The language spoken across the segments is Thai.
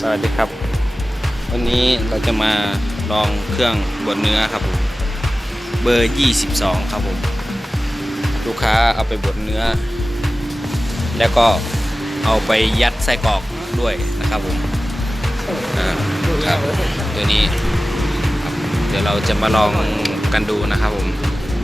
สวัสดีครับ วันนี้เราจะมาลองเครื่องบดเนื้อครับผมเบอร์ 22 ครับผม ลูกค้าเอาไปบดเนื้อ แล้วก็เอาไปยัดไส้กรอกด้วยนะครับผมอ่าครับตัวนี้ครับเดี๋ยวเราจะมาลองกันดูนะครับผม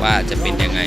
ว่าจะเป็นยังไง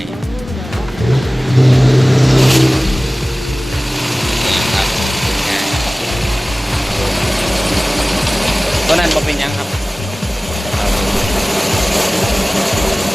ตัวนั้นบ่เป็นหยังครับ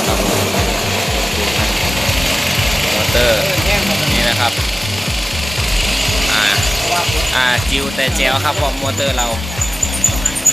ครับมอเตอร์นี่นะครับอ่าอ่าจิวแต่แจวครับผมมอเตอร์เรา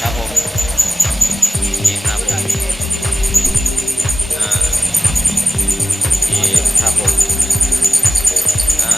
ครับผมนี่ครับผมอ่านี่ครับผมอ่า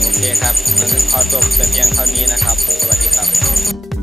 โอเคครับงั้นขอจบแต่เพียงเท่านี้นะครับ สวัสดีครับ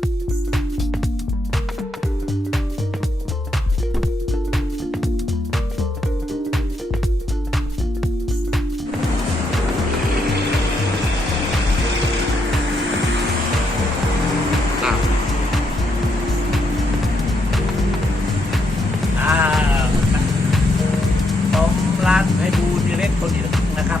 ล็กคนนี้นะครับ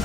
เ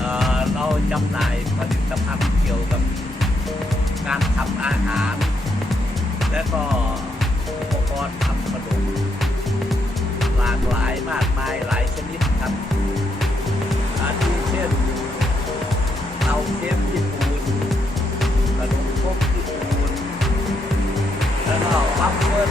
เราจำหน่ายผลิตภัณฑ์เกี่ยวกับการทำอาหาร และก็อุปกรณ์ทำขนมหลากหลายมากมายหลายชนิดครับอาทิเช่นเตาเชฟญี่ปุ่นขนมครกญี่ปุ่นแล้วก็วัฟเฟิล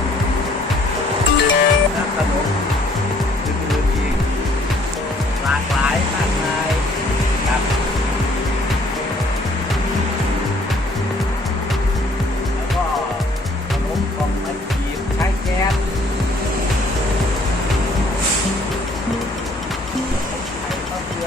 และขนม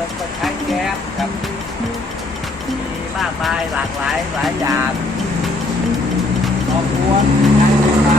ข้าวเปลือกก็ใช้แก๊สครับ มีมากมายหลากหลายหลายอย่างออกรวมใช้ไฟฟ้า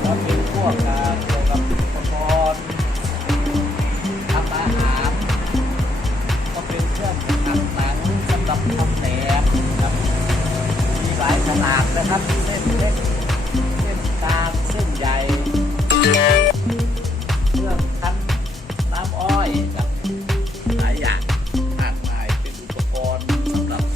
แล้วเป็นพวกนเกี่ยวกับอุปกรณ์ทำอาหารก็เป็นเครื่องหั่นหนังสำหรับทำแหนมครับ มีหลายขนาดนะครับเส้นเล็กเส้นกลางเส้นใหญ่เ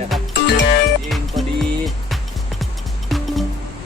นะครับเองก็ดี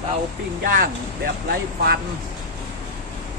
เตาปิ้งย่างแบบไร้ควัน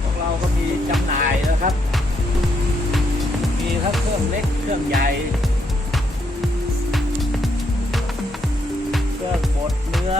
พวกเราก็มีจำหน่ายนะครับ มีทั้งเครื่องเล็กเครื่องใหญ่ เครื่องบดเนื้อ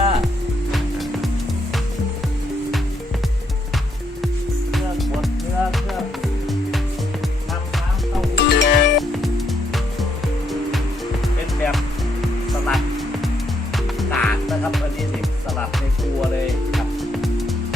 สลัวเลยครับ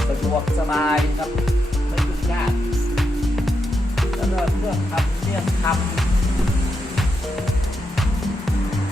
สะดวกสบายครับไม่ยุ่งยากแล้วก็เครื่องทำเนี่ยทำ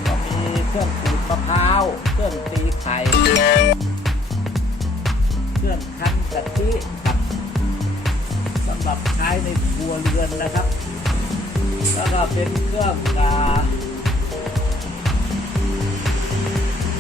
ก็มีเครื่องขูดมะพร้าวเครื่องตีไข่เครื่องคั้นกะทิครับสำหรับใช้ในครัวเรือนนะครับ แล้วก็เป็นเครื่องกา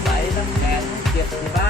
ใส่น้ำแข็งเก็บหิมะ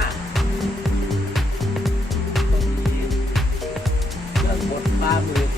ปลาหมึก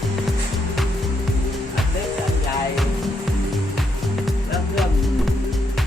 อันเล็กอันใหญ่ แล้วเครื่อง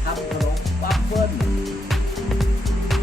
ทำขนมวัฟเฟิล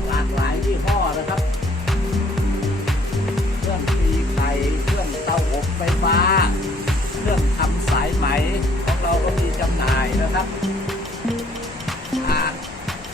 หลากหลายยี่ห้อนะครับ เครื่องตีไข่เครื่องเตาอบไฟฟ้า เครื่องทำสายไหมของเราก็มีจำหน่ายนะครับหาก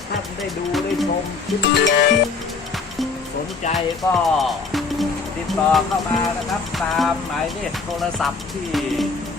ท่านได้ดูได้ชมคลิปสนใจก็ ติดต่อเข้ามานะครับ ตามหมายเลขโทรศัพท์ที่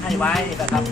ให้ไว้นะครับ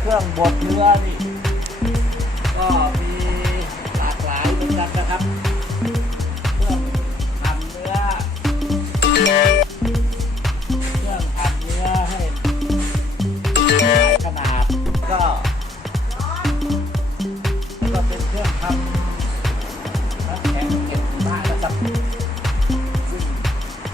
เครื่องบดเนื้อนี่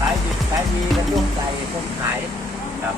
ขายดิบขายดีกันยกใจคนขายครับ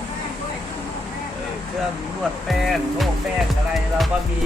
เอ่อเครื่องนวดแป้งโม่แป้งอะไรเราก็มี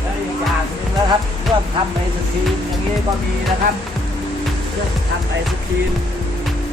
แล้วอีกอย่างหนึงนะครับเครื่องทำไอศครีมอย่างนี้ก็มีนะครับเครื่องทำไอศครีม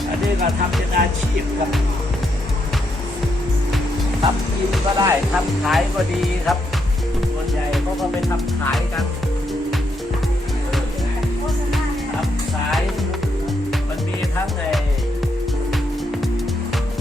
อันนี้ก็ทำเป็นอาชีพครับทำกินก็ได้ทำขายก็ดีครับส่วนใหญ่เขาก็ไปทำขายกัน ทำขาย มันมีทั้งไอ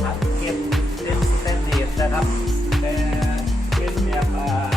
ถังเก็บเป็นสแตนเลสนะครับแต่เป็นแบบอ่า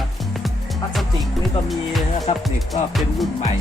พลาสติกนี่ก็มีนะครับนี่ก็เป็นรุ่นใหม่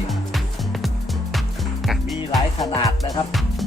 มีหลายขนาดนะครับ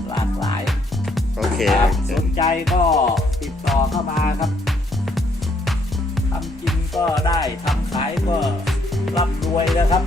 หลากหลายโอเคครับสนใจก็ติดต่อเข้ามาครับทำกินก็ได้ทำขายก็ร่ำรวยนะครับ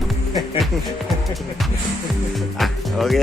โอเค